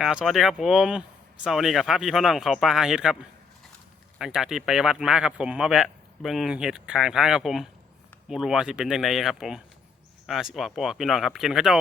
กาสวัสดีครับผมเสาร์นี้กับพระพี่พ่อน้องเขาปลาหาเห็ดครับ หลังจากที่ไปวัดมาครับผมมาแวะเบิ่งเห็ดข้างทางครับผมมูรู้ว่าสิเป็นยังไงครับผมอ่าสิออกบ่อกพี่น้องครับเห็นเขาเจ้า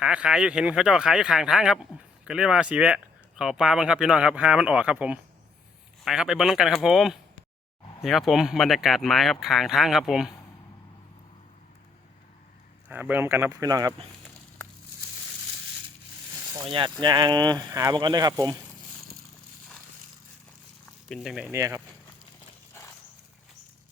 หาขายเห็นเขาเจ้าขายอยู่ข้างทางครับ ก็เลยมาสีแวะเขาปลาบ้างครับพี่น้องครับหามันออกครับผมไปครับไปเบิ่งน้ำกันครับผมนี่ครับผมบรรยากาศไม้ครับข้างทางครับผมหาเบิ่งน้ำกันครับพี่น้องครับ ออนุญาตยางหาบงกันด้วยครับผม เป็นจังไหนเนี่ยครับ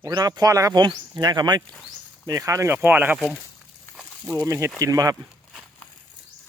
โอ้ยน้องครับพ่อแล้วครับผมยางขับมาในข้าวนึงกับพ่อแล้วครับผมรู้ว่าเป็นเห็ดกินบ่ครับ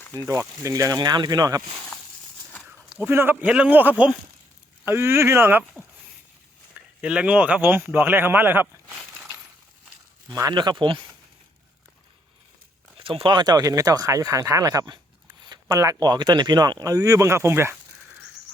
เป็นดอกเหลืองๆงามๆเลยพี่น้องครับโอ้พี่น้องครับเห็ดละโงกครับผมเออพี่น้องครับ เห็ดละโงกครับ ผม ดอกแรกข้ามาเลยครับหมานด้วยครับผม สมพ่อเขาเจ้าเห็นเขาเจ้าขายอยู่ข้างทางเลยครับ มันลักออกกี่ต้นเนี่ยพี่น้องเออบังครับผมเดี๋ย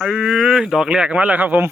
เออดอกแรกมาแล้วครับผม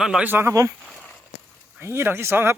น้องดอกที่สองครับผมไอ้ดอกที่สองครับ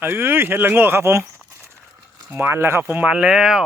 เออเห็นละโง่ครับผม มันแล้วครับผมมันแล้ว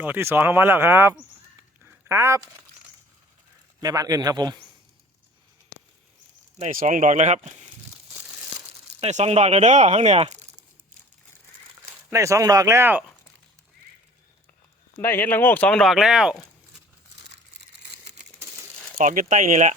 ดอกที่สองเข้ามาแล้วครับ ครับ แม่บ้านอื่นครับผม ได้สองดอกแล้วครับ ได้สองดอกแล้วเด้อทั้งเนี่ยได้สองดอกแล้ว ได้เห็ดละโงกสองดอกแล้วขอยึดใต้นี่แหละ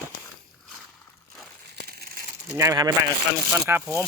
ย้ายไปหาแม่บ้านกันก่อนครับผม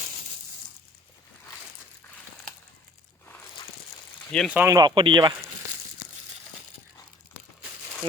เห็นสองดอกพอดีปะ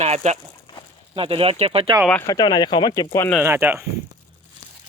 น่าจะน่าจะเลือเก็บพระเจ้าวะเขาเจ้าน่าจะเขามาเก็บกวนเนอะน่าจะ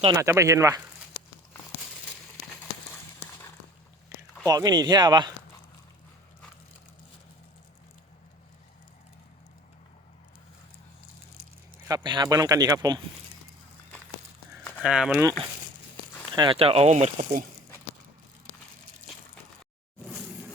ตอนน่าจะไปเห็นวะออกไม่หนีเที่ยววะ ครับไปหาเบิ้งน้ำกันอีกครับผมหามันให้เขาเจ้าเอาหมดครับผม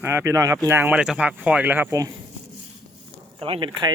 อ่าพี่น้องครับยางมาได้สักพักพออีกแล้วครับ ผมกำลังเป็นไข่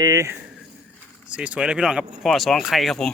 สวยๆเลยพี่น้องครับพ่อสองไข่ครับผม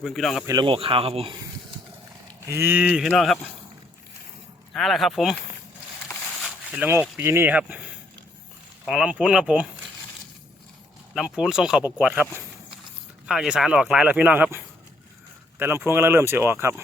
เบิ้งพี่น้องครับเห็นละโงกขาวครับผมฮีพี่น้องครับหาแล้วครับ ผมเห็นละโงกปีนี้ครับ ของลำพูนครับผมลำพูนส่งเขาประกวดครับ ภาคอีสานออกหลายแล้วพี่น้องครับ แต่ลำพูนก็เริ่มเสียออกครับ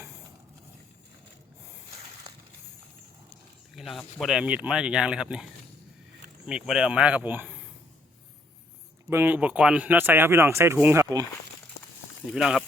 พี่น้องครับบ่ได้เอามีดมาอย่างเลยครับนี่มีดบ่ได้เอามาครับผมเบิ่งอุปกรณ์นัดใส่ครับพี่น้องใส่ถุงครับผมนี่พี่น้องครับ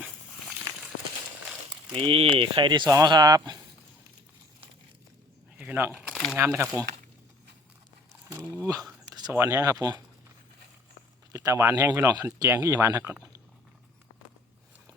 นี่ไข่ที่สองครับพี่น้องงามนะครับผมสวรรค์แห้งครับผมเป็นตาหวานแห้งพี่น้องขันแกงที่หวานครับ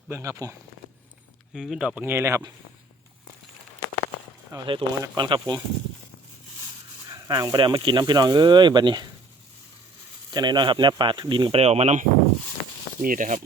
เบื้องครับผมคือดอกปักเงยเลยครับ เอาใส่ถุงก่อนครับผมอ่างไปแล้วมากินน้ำพี่น้องเอ้ยบัดนี้จังไหนเนาะครับแนบปาดดินก็ไปได้ออกมาน้ำมีแต่ครับ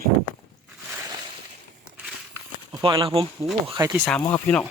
พอแล้วครับผมโอ้ใครที่สามครับพี่น้อง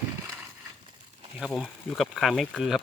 นี่ครับผมอยู่กับขางแมงกือครับ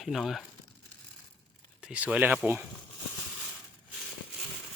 พี่น้องที่สวยเลยครับผม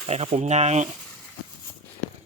ไปครับผมยาง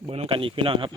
เบิ้งน้ำกันอีกพี่น้องครับ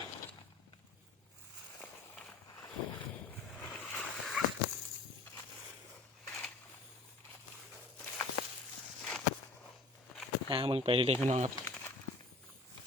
ยางเบิ้งไปเรื่อยๆพี่น้องครับ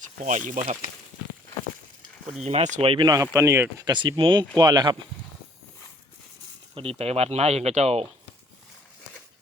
สปล่อยอีกบ่ครับพอดีมาสวยพี่น้องครับ ตอนนี้กระสิบโมงกว่าแล้วครับพอดีไปวัดมาเห็นกระเจ้า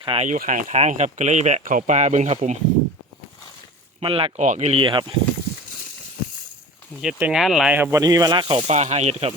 ขายอยู่ข้างทางครับก็เลยแวะเขาป่าเบิ้งครับผม มันลักออกอีลีครับเฮ็ดแต่งานหลายครับ วันนี้มีเวลาเขาป่าหาเห็ดครับ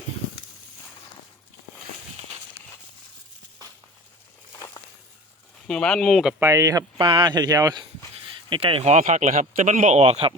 เมื่อวานมูกับไปครับป่าแถวๆใกล้หอพักเลยครับ แต่มันบ่ออกครับ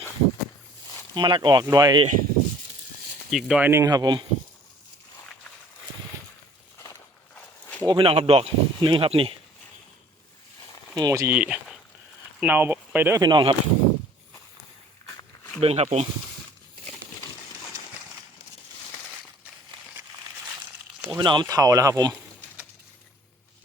มาลักออกดอยอีกดอยหนึ่งครับผมโอ้พี่น้องครับดอกหนึ่งครับนี่โอ้สีเนาไปเด้อพี่น้องครับ เบิ้งครับผมโอ้พี่น้องมันเท่าแล้วครับ ผม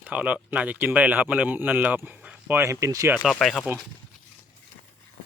เท่าแล้วน่าจะกินไปแล้วครับ มันเริ่มนั่นแล้วครับปล่อยให้เป็นเชื้อต่อไปครับผม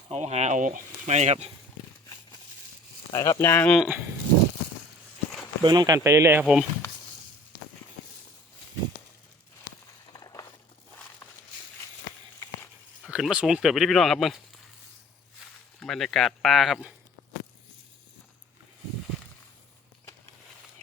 เอาหาเอาไม่ครับไปครับยางเบิ้องน้องกันไปเรื่อยๆครับผมขึ้นมาสูงเติบไปที่พี่น้องครับมึง บรรยากาศป่าครับ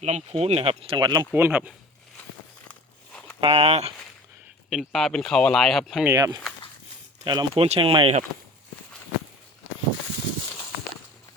ลำพูนนะครับ จังหวัดลำพูนครับป่าเป็นป่าเป็นเขาหลายครับทั้งนี้ครับแถวลำพูนเชียงใหม่ครับ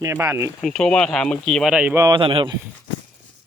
แม่บ้านเพิ่นโทรมาถามเมื่อกี้ว่าได้บ่ว่าสั่นครับ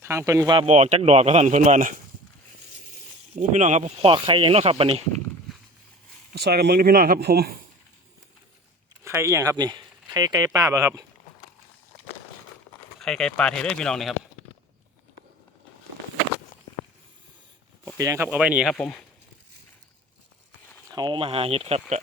ทางเพิ่นว่าบอกจักดอกก็สั่นเพิ่นว่านะอู้พี่น้องครับพอใครยังเนาะครับบัดนี้ซอยกับเมืองนี่พี่น้องครับ ผมใครอียงครับนี่ ใครไก่ป้าบ่ครับใครไก่ปลาเทเลยพี่น้องนี่ครับเป็นยังครับเอาไว้นี่ครับผมเขามาหาเห็ดครับก็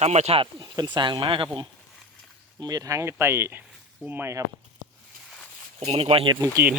ธรรมชาติเพิ่นสางมาครับผม เม็ดหังไต่อุ้มไม้ครับ ผมมันกว่าเห็ดมึงกิน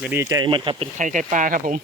ก็ดีใจมันครับเป็นไข่ไก่ปลาครับผม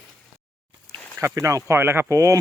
ครับพี่น้องพลอยแล้วครับ ผม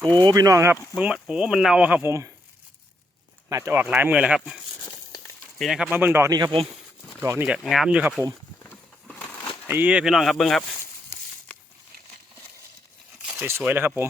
โอ้พี่น้องครับเบิ่งมันโอ้มันเน่าครับผม น่าจะออกหลายมือแล้วครับเป็นยังครับมาเบิ่งดอกนี่ครับผม ดอกนี่ก็งามอยู่ครับผมไอ้พี่น้องครับเบิ่งครับสวยๆเลยครับผม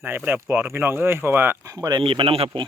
ไหนไม่ได้เอาปลอกนะพี่น้องเอ้ยเพราะว่าไม่ได้มีดมานำครับผม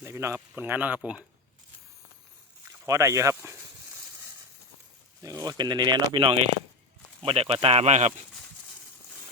ในพี่น้องครับผลงานเนาะครับผมพอได้เยอะครับโอ้ยเป็นในนี้เนาะพี่น้องเลยมาแดกกว่าตามากครับ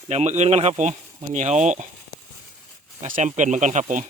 เดี๋ยวมืออื่นกันครับผมวันนี้เขา มาแซมเปิลมันก่อนครับผม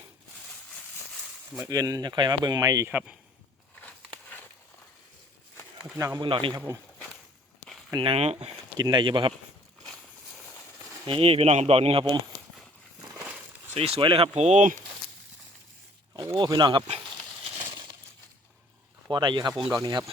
มืออื่นจะค่อยมาเบิ่งไม้อีกครับพี่น้องเบิ่งดอกนี้ครับผมมันนั่งกินได้อยู่ป่ะครับ นี่พี่น้องครับดอกนึงครับผม สวยๆเลยครับผมโอ้พี่น้องครับพอได้เยอะครับผมดอกนี้ครับ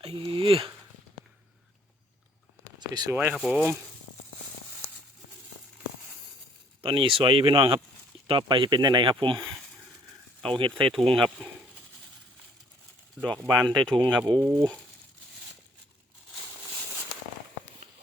เอ้ยสวยๆครับผม ตอนนี้สวยพี่น้องครับ ต่อไปจะเป็นยังไงครับผม เอาเห็ดใส่ถุงครับ ดอกบานใส่ถุงครับ โอ้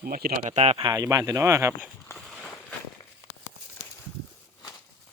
มาคิดหอกระตาผ่าอยู่บ้านแต่เนาะครับ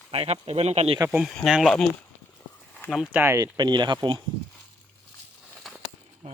ไปครับไปเบิ้งน้ำกันอีกครับผมยางเลาะมึงน้ำใจไปนี่แหละครับผมอ๋อ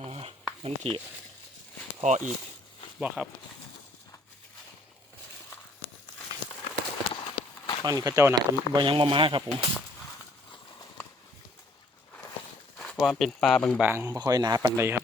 น้ำจีพออีกบอกครับ ตอนนี้เขาเจ้าหนักบยังมามาครับผมว่าเป็นปลาบางๆไม่ค่อยหนาปันใดครับ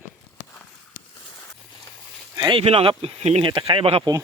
เฮ้ยพี่น้องครับนี่เป็นเห็ดตะไคร้บ่ครับผม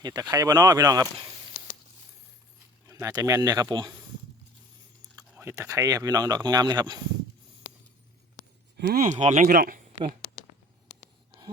เห็ดตะไคร้บ่นาะพี่น้องครับ น่าจะแม่นเนี่ยครับผม เห็ดตะไคร้ครับพี่น้องดอกงามเลยครับอหอมแห้งพี่น้องอ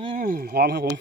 หอมครับผม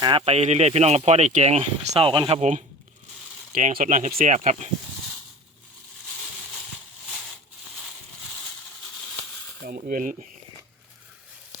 หาไปเรื่อยๆพี่น้องกับพ่อได้แกงเศร้ากันครับผม แกงสดน้ำเสียบครับเอามาอื่น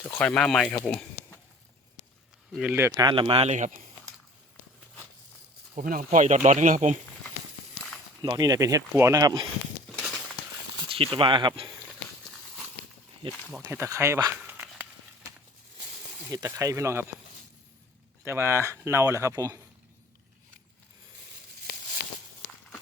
จะคอยมาใหม่ครับผมอื่นเลือกงานละมาเลยครับผมพี่น้องพ่ออีกดอกนึงแล้วครับผม ดอกนี้เนี่ยเป็นเห็ดปวกนะครับคิดว่าครับเห็ดปวกเห็ดตะไคร้ปะเห็ดตะไคร้พี่น้องครับ แต่ว่าเน่าแหละครับผม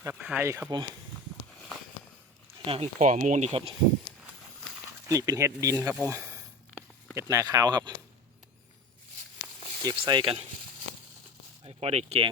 ครับหายครับผมมันพ่อมูลอีกครับ นี่เป็นเห็ดดินครับผมเห็ดนาขาวครับ เก็บใส่กันให้พอได้แกง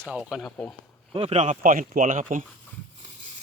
เศร้ากันครับผมเออพี่น้องครับพอเห็ดปวกแล้วครับผม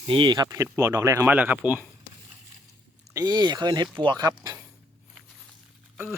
นี่ครับเห็ดปวกดอกแรกของมันแล้วครับผมนี่เคยเห็นเห็ดปวกครับเออ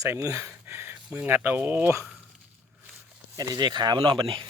ใส่มือมืองัดเอาอย่าได้ขามันนอกบันนี้อ๋อ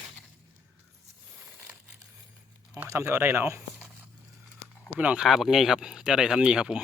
ทำเท่าได้แล้วพี่น้องขาบักไงครับจะได้ทำนี่ครับ ผม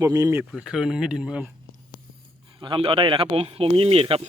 บ่มีมีดผืนเครื่องหนึงให้ดินเพิ่มเราทำเท่าได้แล้วครับ ผมบ่มีมีดครับ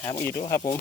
หามาอีกด้วยครับ ผม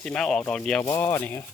ที่มาออกดอกเดียวบ่นี่ครับ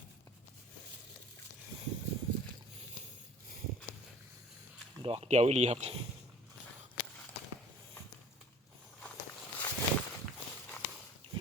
ดอกเดียวอีหลีครับ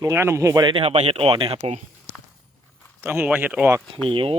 โรงงานผมหูไปเลยนะครับว่าเห็ดออกเนี่ยครับผม ต้องหูว่าเห็ดออกหนีโอ้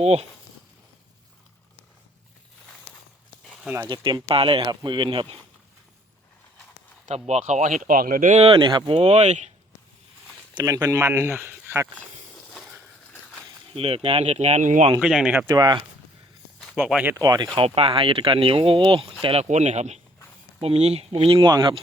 ขนาดจะเตรียมปลาเลยครับมืออื่นครับแต่บอกเขาว่าเห็ดออกแล้วเด้อนี่ครับโว้ยจะเป็นเพิ่นมันคักเลิกงานเหตุงานง่วงก็ยังนี่ครับแต่ว่าบอกว่าเฮ็ดออกที่เขาป่าเฮ็ดกันนิ้วแต่ละคนนี่ครับบ่มีบ่มีง่วงครับ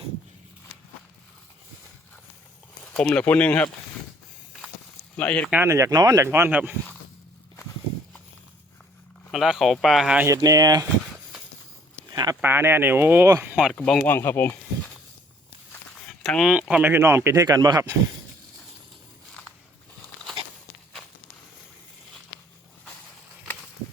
ผมเหลือผู้หนึ่งครับ แล้วเหตุงานน่ะอยากนอนอยากนอนครับเวลาเขาปลาหาเห็ดแหน่หาปลาแน่เนี่ยโอ้หอดกระบองว่างครับผม ทั้งพ่อแม่พี่น้องเป็นให้กันบ่ครับ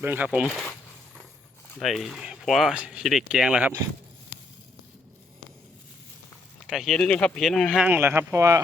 เรื่องครับผมได้เพราะชิเด็กแกงแล้วครับ ก็เห็นอยู่ครับเห็นห่างๆแหล้วครับ เพราะว่า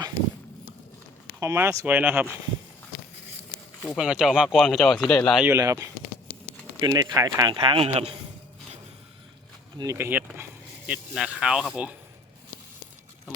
เขามาสวยนะครับผู้เพิ่งกระเจ้ามาก่อนกระเจ้าสิได้หลายอยู่เลยครับจนในขายขางทางนะครับ นี่ก็เห็ดเห็ดนาขาวครับผม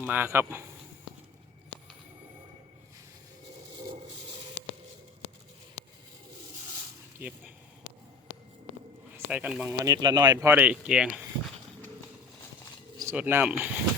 มาครับเก็บใส่กันบางละนิดละน้อยพอได้แกงสูตรน้ำ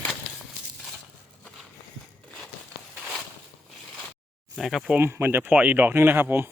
นะครับผมมันจะพออีกดอกหนึงนะครับผม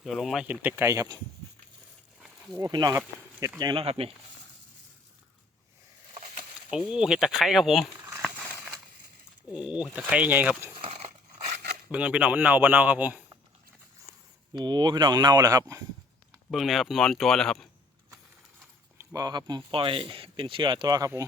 เดี๋ยวลงมาเห็นแต่ไกลครับโอ้พี่น้องครับเห็ดยังแล้วครับนี่โอ้เห็ดตะไคร้ครับผมโอ้ตะไคร้ไงครับเบิ่งกันพี่น้องมันเน่าบ่เน่าครับผมโอ้พี่น้องเน่าแล้วครับ เบื้องนี้ครับนอนจอแล้วครับบอครับผมปล่อยเป็นเชื้อตัวครับผม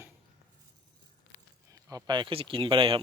เอาไปคือสิกินไปเลยครับ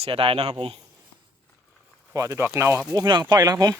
เสียดายนะครับผมพอจะดอกเนาครับโอ้พี่น้องปล่อยแล้วครับผม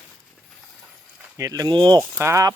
เห็ดละโงกครับ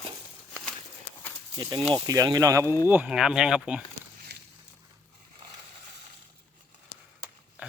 เห็ดละโงกเหลืองพี่น้องครับโอ้งามแห้งครับผมเอ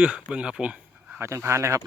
อบิ้งครับผมหาจันพานเลยครับ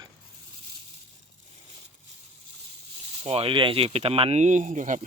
พอเรียนสิเป็นตะมันอยู่ครับ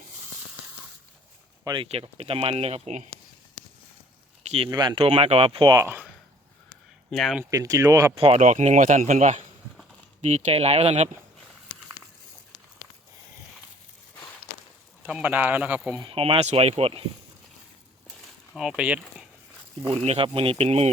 พอได้เกี่ยวกับเป็นตะมันเลยครับผมขี่ไปบ้านโทรมากับว่าพ่อ ยางเป็นกิโลครับพ่อดอกหนึ่งว่าท่านเพิ่นว่า ดีใจหลายว่าท่านครับ ธรรมดาแล้วนะครับ ผมเอามาสวยพดเอาไปเฮ็ดบุญนะครับมื้อนี้เป็นมือ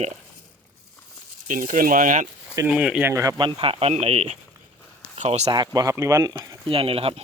เป็นเคลื่อนวางานเป็นมืออหยังไงครับวันพระวันไอเขาสากบ่ครับหรือวันอย่างนี้แหละครับ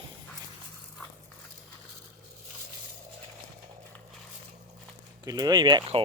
ก็เลยแวะเขา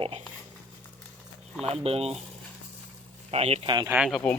มาเบิง ปลาเห็ดขางทางครับผม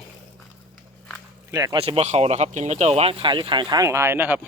แรกว่าชิบ่เขาหรอกครับเห็นก็เจ้าว่างขายอยู่ขางทางลายนะครับ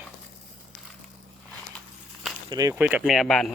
ก็เลยคุยกับแม่บ้าน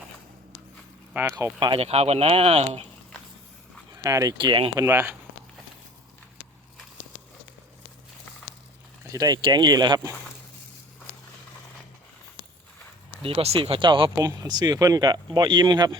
ปลาเขาปลาจะข้าวกันนะหาได้เกียงเพิ่นว่าจะได้แกงอีกแล้วครับ ดีก็ซื้อเขาเจ้าครับผมซื้อเพื่อนกับบ่ออิ่มครับ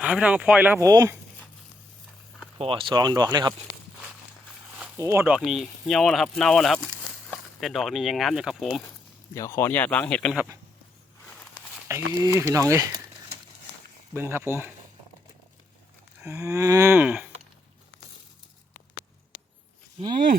หาพี่น้องพลอยแล้วครับผม อสองดอกเลยครับ โอ้ดอกนี้เหี่ยวแล้วครับเน่าแล้วครับ แต่ดอกนี้ยังงามอยู่ครับ ผม เดี๋ยวขออนุญาตวางเห็ดกันครับไอ้พี่น้องเลยเบิ้งครับผมอืม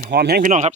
หอมแห้งพี่น้องครับ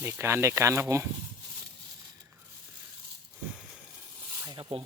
ได้การได้การครับผมไปครับผม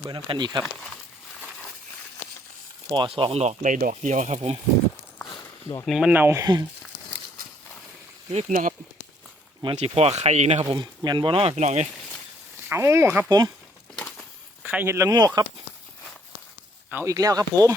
เบอร์น้ำกันอีกครับ อสองดอกได้ดอกเดียวครับ ผม ดอกหนึ่งมันเนาเฮ้ยพี่น้องครับมันสีพ่อไข่อีกนะครับ ผมแมนบอนอพี่น้องเอ้ยเอาครับ ผมไข่เห็ดละงวกครับ เอาอีกแล้วครับ ผม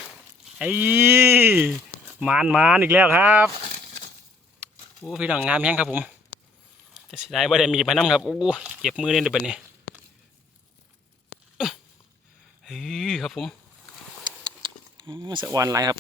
ไอ้มานมานอีกแล้วครับโอ้พี่น้องงามแห้งครับ ผมจะเสียดายว่าได้มีไปน้ำครับโอ้เจ็บมือเลยเดี๋ยวนี้เฮ้ยครับผม สะอวนหลายครับ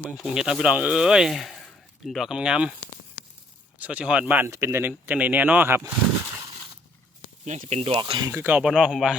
เบิ่งพุงเห็ดนะพี่น้องเอ้ยเป็นดอกงามๆโซชิฮอดบ้านเป็นจังไหนแน่นอครับยังจะเป็นดอกคือเก่าบ่เนอผมว่า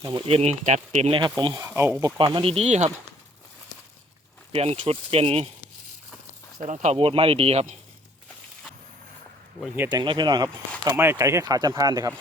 เราอื่นจัดเต็มเลยครับ ผมเอาอุปกรณ์มาดีๆครับ เปลี่ยนชุดเปลี่ยนใส่รองเท้าบูทมาดีๆครับเห็ดอย่างไรพี่น้องครับ ก็ไม่ไก่แค่ขาจำพานเลยครับ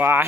วาย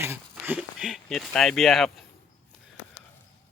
เห็ดตายเบียครับ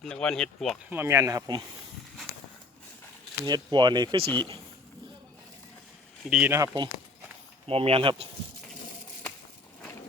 นึกว่าเห็ดปวกมาเมียนนะครับผมเห็ดปวกนี่คือสีดีนะครับ ผมมอมเมียนครับ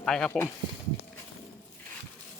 ไปครับผม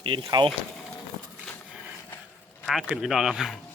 ปีนเขาหางขึ้นพี่น้องครับ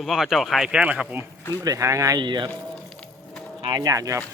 มมติเขาเจ้าขายแพงนะครับ ผมมันไม่ได้หาง่ายอีกครับหายากอยู่ครับ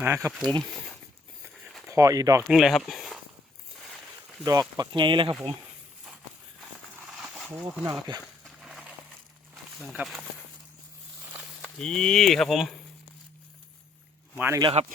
มาครับผม พออีกดอกหนึงเลยครับ ดอกปักไงเลยครับผมโอ้พี่น้องครับเพียเบิ่งครับนี่ครับผมมาอีกแล้วครับ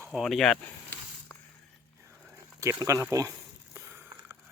ขออนุญาตเก็บมันก่อนครับผม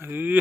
เออ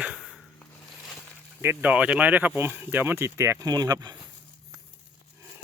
เด็ดดอกจากหน้อยด้วยครับผม เดี๋ยวมันติดแตกมุนครับ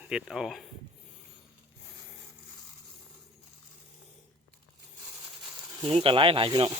เด็ดเอายุงกระไรหลายพี่น้อง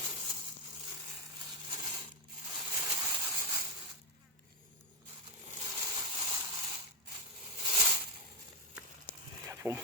ครับผม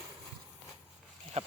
ครับ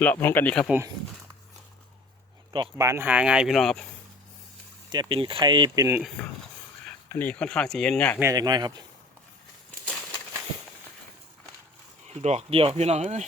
เลาะพร้อมกันอีกครับผม ดอกบานหาง่ายพี่น้องครับจะเป็นไข่เป็นอันนี้ค่อนข้างจะเห็นยากแน่จากน้อยครับ ดอกเดียวพี่น้องเอ้ย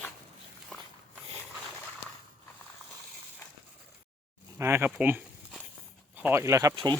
มาครับผมพออีกแล้วครับผม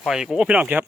พออีกโอ้พี่น้องครับ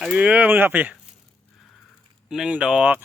เออมึงครับพี่หนึ่งดอก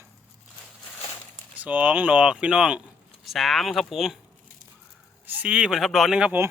สองดอกพี่น้องสามครับผม สี่ผลครับดอกหนึงครับผม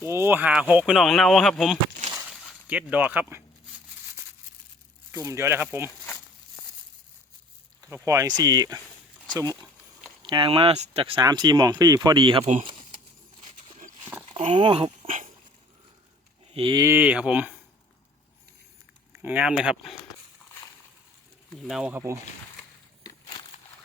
โอ้หาหกพี่น้องเน่าครับ ผมเจ็ดดอกครับ จุ่มเดียวเลยครับผมกระพออย่างสี่สมยางมาจากสามสี่หมองพี่พอดีครับผมอ๋อครับเฮ้ครับผม งามเลยครับเน่าครับผม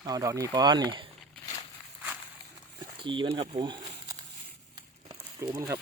เอาดอกนี้ก้อนนี่ กีมันครับผมจูมันครับ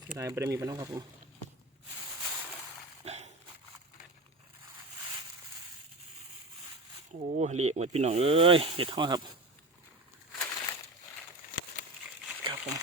เสียดายไม่ได้มีปัญหาครับผมโอ้เละหมดพี่น้องเอ้ยเห็ดท้อครับ ครับผม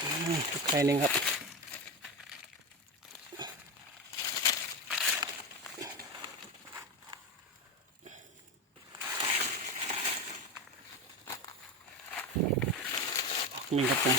อืมอีกไข่หนึ่งครับ นี่ครับผม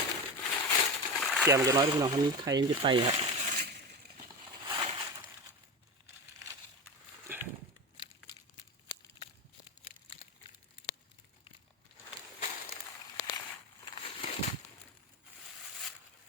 เสียมันจะน้อยด้วยพี่น้องครับนี่ไข่มันจะไตครับ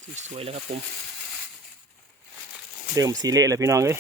สีสวยแล้วครับผม เดิมสีเละเลยพี่น้องเลย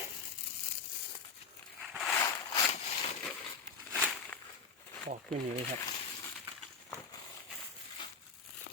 ออกขึ้นอยู่เลยครับ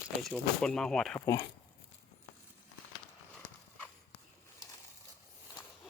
ใส่ชัวร์มีคนมาหอดครับผม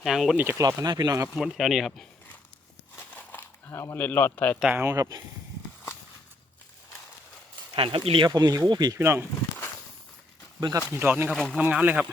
ยางวนอีกจากรอบพน้าพี่น้องครับวนแถวนี้ครับเอามันเลยหลอดสายตาเอาครับหันครับอีลีครับผมนี่โอ้พี่พี่น้องเบื้องครับดอกนึงครับผมงามๆเลยครับ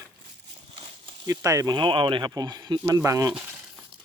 ยึดไตบังเขาเอาเลยครับ ผมมันบัง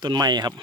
ต้นไม้ครับ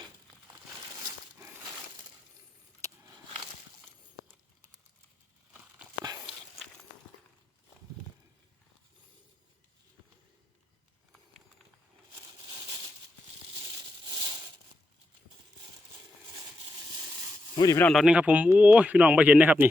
โอ้ยนี่พี่น้องดอกหนึงครับผมโอ้พี่น้องมาเห็นนะครับนี่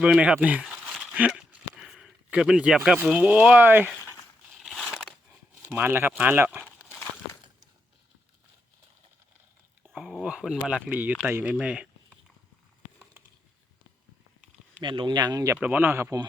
เบิ่งนะครับนี่ เกิดเป็นเหยียบครับผมโอ้ยมันแล้วครับมันแล้วโอ้คนมาหลักดีอยู่ไตแม่แม่แม่นลงยางเหยียบแล้วบ่เนาะครับผม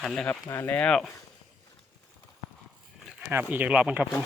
หันเลยครับมาแล้วหาบอีกจากรอบกันครับผม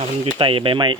เราเป็นอยู่ไตใบไม้ใ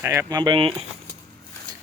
ช่ครับมาเบิง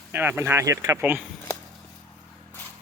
แม่บ้าปัญหาเห็ดครับผม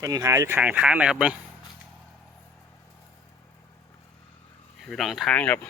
ปัญหาอยู่ข้างทางนะครับเบิงอยู่หลังทางครับ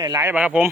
ได้หลายบ่ครับผม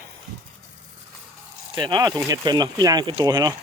เสร็จอ๋อถุงเห็ดเพิ่นเนาะพี่ยางเป็นตัวเนาะ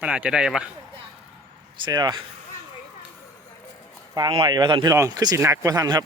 มันอาจจะได้ปะเสร็จแล้วปะวางไว้ว่าท่านพี่น้องคือสินักว่าท่านครับ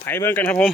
ไปเบิ่งกันครับผม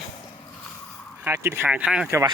หากินขางทางครับว่า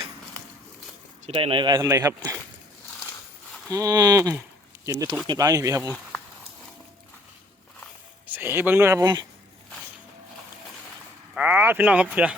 สิได้หน่อยอะไรทำไรครับอืมกินได้ถูกเห็ดบ้างอย่างนี้ครับผมเสเบิ่งด้วยครับผมอ้าพี่น้องครับเพีย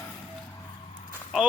โอ้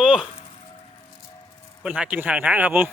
เพิ่นหากินขางทางครับผม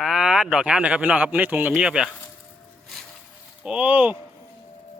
อาดอกงามเลยครับพี่น้องครับในถุงกับมีครับเพียโอ้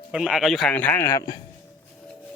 เพิ่นมาอักเอาอยู่ขางทางครับ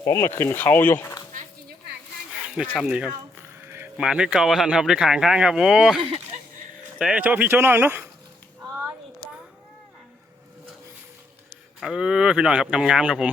ผมมาขึ้นเขาอยู่นอยู่ข้างข้างกันนี่คำนี้ครับหมาที่เก่าท่านครับในขางทางครับโอ้เจ๊โชว์พี่โชว์น้องเนาะอ๋อดีจ้าเออพี่น้องครับงามๆครับผม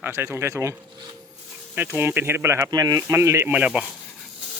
เอาใส่ถุงใส่ถุงในถุงเป็นเห็ดบ่ละครับมันมันเละมาแล้วบ่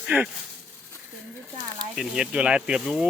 เป็นดีจ้าไรเป็นเห็ดอยู่หลายเติบอยู่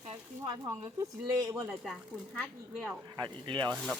แค่ที่หัวทองก็คือสิเละบ่ล่ะจ้ะคุณฮักอีกแล้วหักอีกแล้วครับ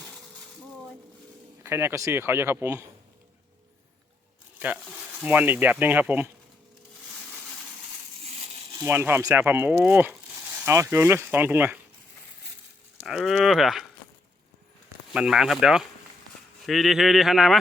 โอ้ยใครเนี่ยก็ซื้อเขาเยอะครับผมก็มวนอีกแบบหนึงครับผมมวนพร้อมแซ่บพร้อมโอ้เอาถุงด้วยสองถุงอะเออเฮ้ยมันหมานครับเดี๋ยวเฮ้ยดีเฮ้ยดีหันหน้ามา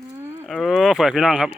อืม เออเผื่อพี่น้องครับ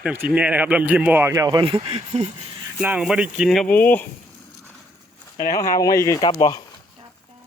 เริ่มจิ้มแม่นะครับเริ่มยิ้มบอกแล้วคนนั่งไม่ได้กินครับบูอะไรเขาหาบางมาอีกกลับบ่จับจ้า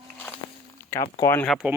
กลับก่อนครับผม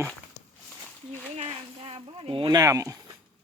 อยู่งานจ้าบ่หมูได้น้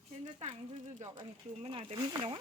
เห็นจะตั้งดูๆดอกอันนี้จูมไม่น่าจะมีขนม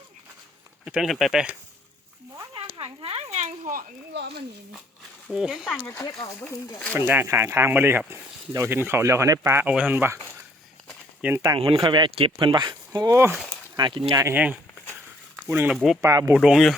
ำเทิงขึ้นไปไปบ่ยางข้างทางยางเหาะรอมันนี่นี่โอ้เห็นตั้งกระเทียบออกบ่ถึงเดี๋ยวคนย่างขางทางมาเลยครับเดี๋ยวเห็นเขาแล้วเขาได้ปลาเอาทันปะเห็นตั้งคนเขาแวะเก็บเพิ่นปะโอ้หากินง่ายแห้งผู้หนึ่งระบุปลาบูดงอยู่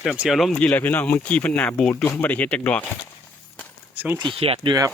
เริ่มเสียล้มดีเลยพี่น้องเมื่อกี้เพิ่นหนาบูดดูไม่ได้เห็ดจากดอกส่งสีเขียดอยู่ครับ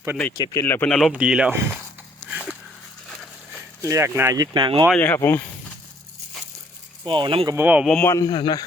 เพิ่นได้เก็บเก็นแล้วเพิ่นอารมณ์ดีแล้วเรียกหนายิกหนาง้ออยู่ครับผมว้าวน้ำกับว้าวม่อนนะ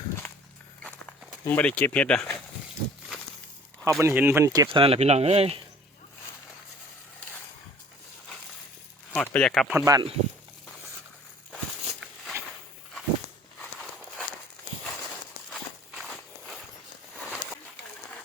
มันไม่ได้เก็บเห็ดอะเขาเพิ่นเห็นเพิ่นเก็บเท่านั้นแหละพี่น้องเอ้ย ฮอดไปอยากกลับฮอดบ้าน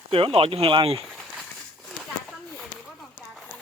เดี๋ยวมันออกอยู่ข้างล่างนี่จ้าต้องมีอันนี้บ่ต้องจ้าเป็น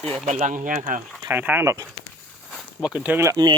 เอ๋บันลังก์ย่างข้างข้างทางดอกบ่ขึ้นเทิงแล้วมี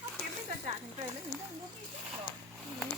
เอาเก็บไม่จะจ้าถึงเกินแล้วถึงต้องบ่มีสิดอกอืม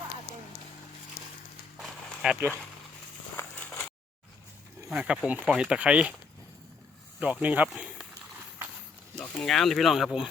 ก็อาจจะ แอ ดอยู่ มาครับผมพอเห็ดตะไคร้ดอกหนึ่งครับ ดอกงามเลยพี่น้องครับผม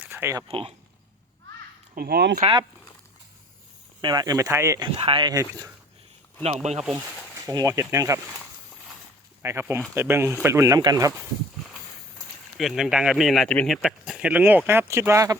ตะไคร้ครับผมหอมๆครับ ไม่ว่าเออไม่ไทยไทยให้พี่น้องเบิ้งครับผมหัวเห็ดยังครับ ไปครับผมไปเบิ้งไปรุ่นน้ำกันครับเอื่นดังๆแบบนี้น่าจะเป็นเห็ดตะเห็ดละโงกนะครับ คิดว่าครับ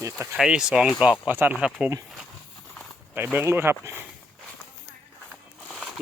นี่ตะ ไคร้สองดอกว่าสั้นครับผมไปเบิ้งด้วยครับ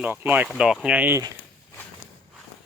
ดอกน้อยกับดอกไง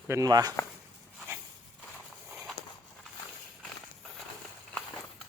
เพื่อนว่า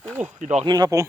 โอ้อีกดอกนึงครับผม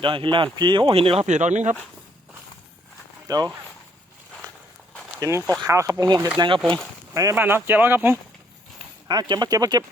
เดี๋ยวพี่แม่พี่โอ้เห็นอีกแล้วครับพี่ดอกนึงครับเดี๋ยวเห็นพวกขาวครับผมเห็ดยังครับผมไปในบ้านเนาะเก็บเอาครับผมหาเก็บมาเก็บมาเก็บ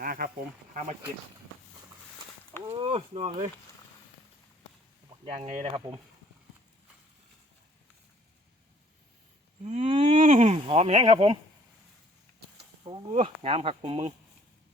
นะครับผมพามาเก็บโอ้น้องเลยบอกยังไงนะครับผมอืมหอมแห้งครับผมโอ้งามครับผมมึง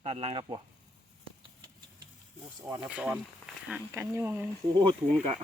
ด้านหล่างครับปัวโอ้สะออนครับสะออนห่างกันอยู่ไงโอ้ถุงกะ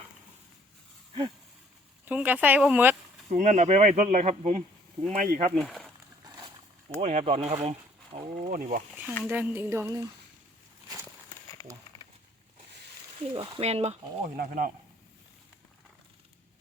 ถุงกระใส่บ่หมดถุงนั่นเอาไปไว้รถเลยครับผมถุงไม้อีกครับนี่โอ้นี่ครับดอกหนึงครับผม โอ้ นี่บ่ห่างเดินอีกดอกหนึงนี่บ่แม่นบ่โอ้พี่น้องพี่น้อง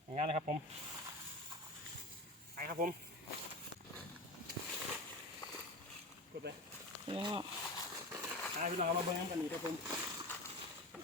อย่างงั้นนะครับผม ไปครับผมกดไปเนาะไปพี่น้องเอามาเบิ้งกันนี่ครับผม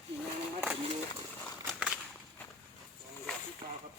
อีกงานมาถึงอยู่ลองดูที่เก้าครับ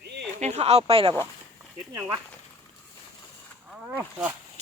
นี่แม่นเขาเอาไปแล้วบ่เห็ดยังวะอ๋อ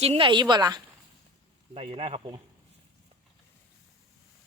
กินได้อีบ่ล่ะได้อยู่นะครับผม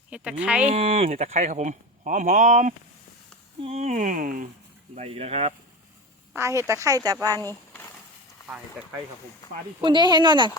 เห็ดตะไคร้อืมเห็ดตะไคร้ครับผมหอมหอมอืมได้อีกนะครับปลาเห็ดตะไคร้จ้ะปลานี่ปลาเห็ดตะไคร้ครับผมปลาที่คุณได้เห็นบ่น่ะ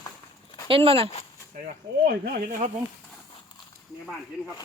เห็นบ่น่ะได้ปะโอ้ยพี่น้องเห็นเลยครับผมเมียบ้านเห็นครับ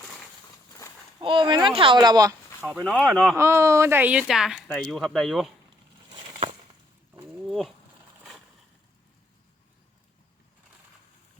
โอ้แม่นมันเท่าแล้วบ่เข้าไปเนาะเนาะโอ้ได้อยู่จ้ะได้อยู่ครับได้อยู่โอ้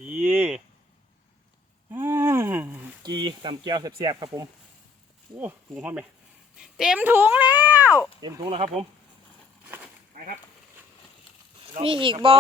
ดีอืมกีตำแก้วแซ่บๆครับผมโอ้ถุงหอมไหมเต็มถุงแล้ว เต็มถุงแล้วครับผมไปครับ มีอีกบ่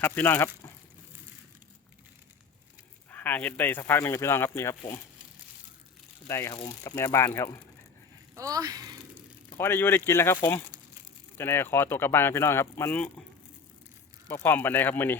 ครับพี่น้องครับ หาเห็ดได้สักพักหนึ่งเลยพี่น้องครับนี่ครับผม ได้ครับผมกับแม่บ้านครับ โอ้ ยขอได้อยู่ได้กินแล้วครับ ผม จะได้ขอตัวกลับบ้านครับพี่น้องครับ มันบ่พร้อมปันใดครับมื้อนี้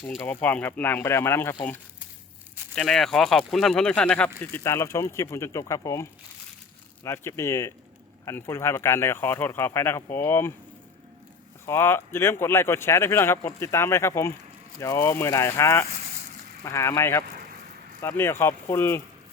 ปรุงกับบ่พร้อมครับนางบ่ได้เอามานํครับ ผมจังไดก็ขอขอบคุณท่านผู้ชมทุกท่านนะครับที่ติดตามรับชมคลิปผมจนจบครับ ผมไลฟ์คลิปนี้อันผู้ที่พลาดประการใดขอโทษขออภัยนะครับ ผม ขออย่าลืมกดไลค์กดแชร์ด้วยพี่น้องครับ กดติดตามไว้ครับ ผม เดี๋ยวมือหน่ายพระมาหาไม่ครับตอนนี้ขอบคุณ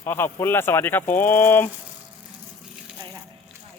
ขอขอบคุณและสวัสดีครับผม